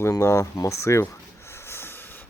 На масив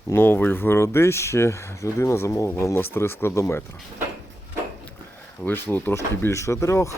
новий в городищі. Людина замовила у нас 3 складометра. Вийшло трошки більше трьох.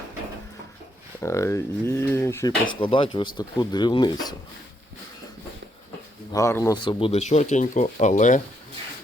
Е, І ще й поскладати ось таку дрівницю. Гарно все буде чотенько, але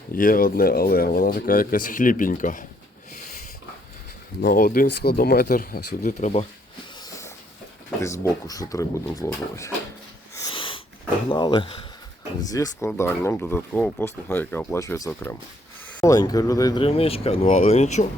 є одне але. Вона така якась хліпенька. На один складометр, а сюди треба десь збоку ще три будемо зложувати. Погнали зі складанням додаткового послуга, яка оплачується окремо. Маленька людей дрівничка, ну але нічого.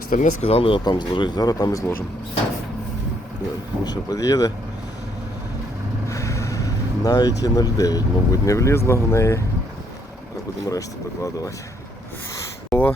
Остальне сказали його там зложити, зараз там і зложимо. Міша під'їде. Навіть і 0,9, мабуть, не влізло в неї. Ми будемо решту докладувати. О,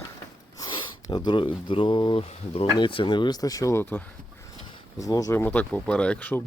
дро, дровниці не вистачило, то зложуємо так поперек, щоб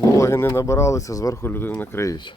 вологи не набиралися, зверху людину накриють,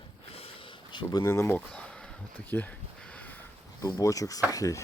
щоб не намокло. Такий дубочок сухий.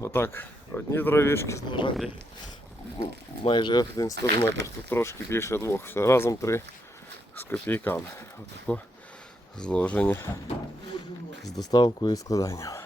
Отак, одні дровішки зложені, майже один 100 метр, тут трошки більше двох, все разом три з копійками. Отако зложення з доставкою і складанням.